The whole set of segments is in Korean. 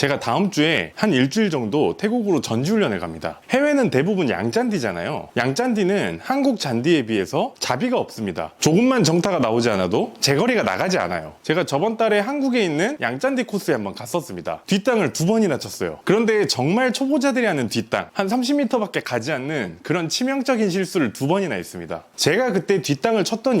제가 다음 주에 한 일주일 정도 태국으로 전지훈련을 갑니다. 해외는 대부분 양잔디잖아요. 양잔디는 한국 잔디에 비해서 자비가 없습니다. 조금만 정타가 나오지 않아도 제거리가 나가지 않아요. 제가 저번 달에 한국에 있는 양잔디 코스에 한번 갔었습니다. 뒷땅을 두 번이나 쳤어요. 그런데 정말 초보자들이 하는 뒷땅, 한 30m밖에 가지 않는 그런 치명적인 실수를 두 번이나 했습니다. 제가 그때 뒷땅을 쳤던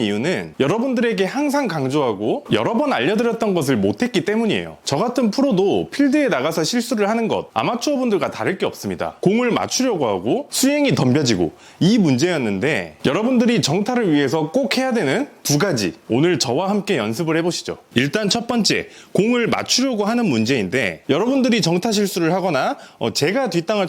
이유는 여러분들에게 항상 강조하고 여러 번 알려드렸던 것을 못했기 때문이에요. 저 같은 프로도 필드에 나가서 실수를 하는 것 아마추어 분들과 다를 게 없습니다. 공을 맞추려고 하고 스윙이 덤벼지고 이 문제였는데 여러분들이 정타를 위해서 꼭 해야 되는 두 가지 오늘 저와 함께 연습을 해보시죠. 일단 첫 번째 공을 맞추려고 하는 문제인데 여러분들이 정타 실수를 하거나 어, 제가 뒷땅을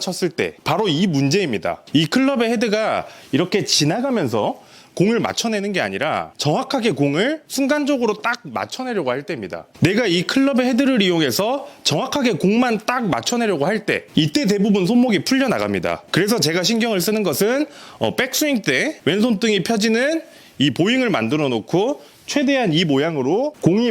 쳤을 때 바로 이 문제입니다. 이 클럽의 헤드가 이렇게 지나가면서 공을 맞춰내는 게 아니라 정확하게 공을 순간적으로 딱 맞춰내려고 할 때입니다. 내가 이 클럽의 헤드를 이용해서 정확하게 공만 딱 맞춰내려고 할 때 이때 대부분 손목이 풀려 나갑니다. 그래서 제가 신경을 쓰는 것은 어, 백스윙 때 왼손등이 펴지는 이 보잉을 만들어 놓고 최대한 이 모양으로 공이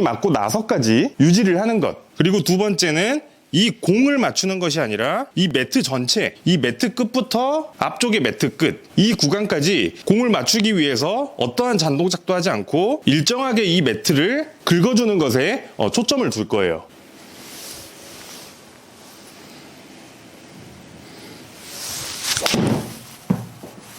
맞고 나서까지 유지를 하는 것. 그리고 두 번째는 이 공을 맞추는 것이 아니라 이 매트 전체, 이 매트 끝부터 앞쪽의 매트 끝, 이 구간까지 공을 맞추기 위해서 어떠한 잔동작도 하지 않고 일정하게 이 매트를 긁어주는 것에 어, 초점을 둘 거예요.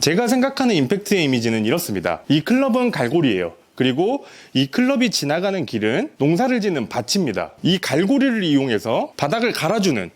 제가 생각하는 임팩트의 이미지는 이렇습니다. 이 클럽은 갈고리예요. 그리고 이 클럽이 지나가는 길은 농사를 짓는 밭입니다. 이 갈고리를 이용해서 바닥을 갈아주는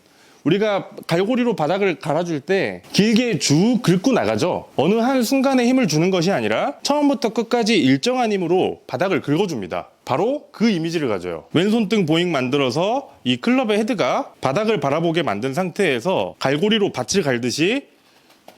우리가 갈고리로 바닥을 갈아줄 때 길게 쭉 긁고 나가죠. 어느 한 순간에 힘을 주는 것이 아니라 처음부터 끝까지 일정한 힘으로 바닥을 긁어줍니다. 바로 그 이미지를 가져요. 왼손등 보잉 만들어서 이 클럽의 헤드가 바닥을 바라보게 만든 상태에서 갈고리로 밭을 갈듯이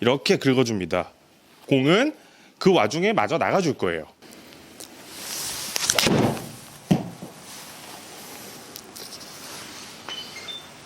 이렇게 긁어줍니다. 공은 그 와중에 마저 나가줄 거예요.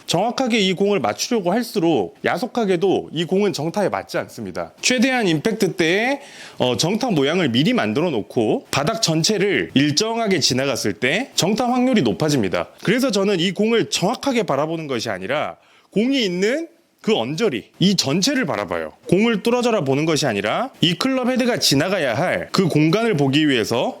정확하게 이 공을 맞추려고 할수록 야속하게도 이 공은 정타에 맞지 않습니다. 최대한 임팩트 때에 어, 정타 모양을 미리 만들어 놓고 바닥 전체를 일정하게 지나갔을 때 정타 확률이 높아집니다. 그래서 저는 이 공을 정확하게 바라보는 것이 아니라 공이 있는 그 언저리 이 전체를 바라봐요. 공을 뚫어져라 보는 것이 아니라 이 클럽 헤드가 지나가야 할 그 공간을 보기 위해서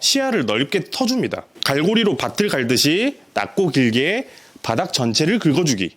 시야를 넓게 터줍니다. 갈고리로 밭을 갈듯이 낮고 길게 바닥 전체를 긁어주기.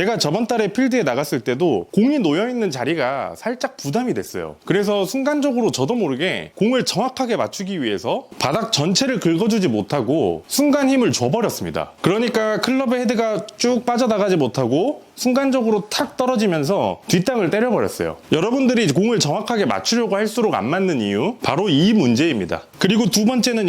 제가 저번 달에 필드에 나갔을 때도 공이 놓여 있는 자리가 살짝 부담이 됐어요. 그래서 순간적으로 저도 모르게 공을 정확하게 맞추기 위해서 바닥 전체를 긁어주지 못하고 순간 힘을 줘버렸습니다. 그러니까 클럽의 헤드가 쭉 빠져나가지 못하고 순간적으로 탁 떨어지면서 뒷땅을 때려버렸어요. 여러분들이 공을 정확하게 맞추려고 할수록 안 맞는 이유 바로 이 문제입니다. 그리고 두 번째는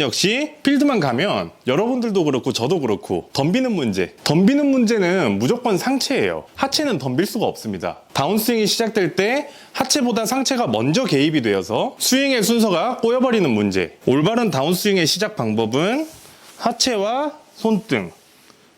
역시 필드만 가면 여러분들도 그렇고 저도 그렇고 덤비는 문제. 덤비는 문제는 무조건 상체예요. 하체는 덤빌 수가 없습니다. 다운스윙이 시작될 때 하체보다 상체가 먼저 개입이 되어서 스윙의 순서가 꼬여버리는 문제. 올바른 다운스윙의 시작 방법은 하체와 손등,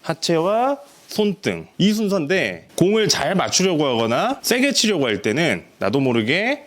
하체와 손등. 이 순서인데 공을 잘 맞추려고 하거나 세게 치려고 할 때는 나도 모르게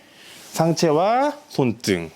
상체와 손등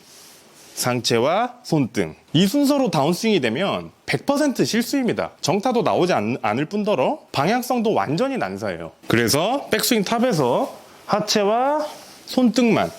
상체와 손등. 이 순서로 다운스윙이 되면 100% 실수입니다. 정타도 나오지 않, 않을 뿐더러 방향성도 완전히 난사해요. 그래서 백스윙 탑에서 하체와 손등만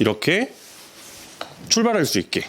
이렇게 출발할 수 있게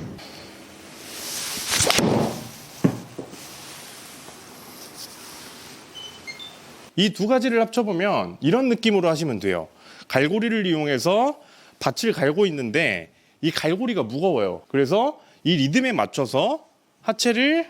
이 두 가지를 합쳐보면 이런 느낌으로 하시면 돼요. 갈고리를 이용해서 밭을 갈고 있는데 이 갈고리가 무거워요. 그래서 이 리듬에 맞춰서 하체를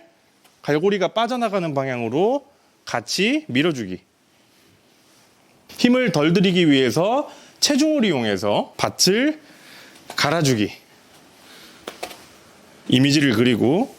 갈고리가 빠져나가는 방향으로 같이 밀어주기. 힘을 덜 들이기 위해서 체중을 이용해서 밭을 갈아주기. 이미지를 그리고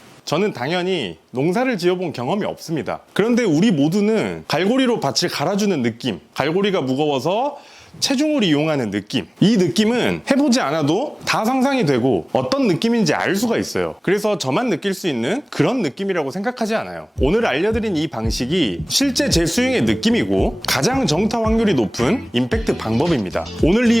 저는 당연히 농사를 지어본 경험이 없습니다. 그런데 우리 모두는 갈고리로 밭을 갈아주는 느낌, 갈고리가 무거워서 체중을 이용하는 느낌. 이 느낌은 해보지 않아도 다 상상이 되고 어떤 느낌인지 알 수가 있어요. 그래서 저만 느낄 수 있는 그런 느낌이라고 생각하지 않아요. 오늘 알려드린 이 방식이 실제 제 스윙의 느낌이고 가장 정타 확률이 높은 임팩트 방법입니다. 오늘 이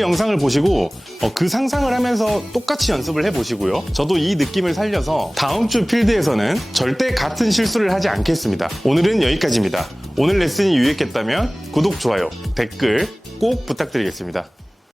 영상을 보시고 어, 그 상상을 하면서 똑같이 연습을 해보시고요. 저도 이 느낌을 살려서 다음 주 필드에서는 절대 같은 실수를 하지 않겠습니다. 오늘은 여기까지입니다. 오늘 레슨이 유익했다면 구독, 좋아요, 댓글 꼭 부탁드리겠습니다.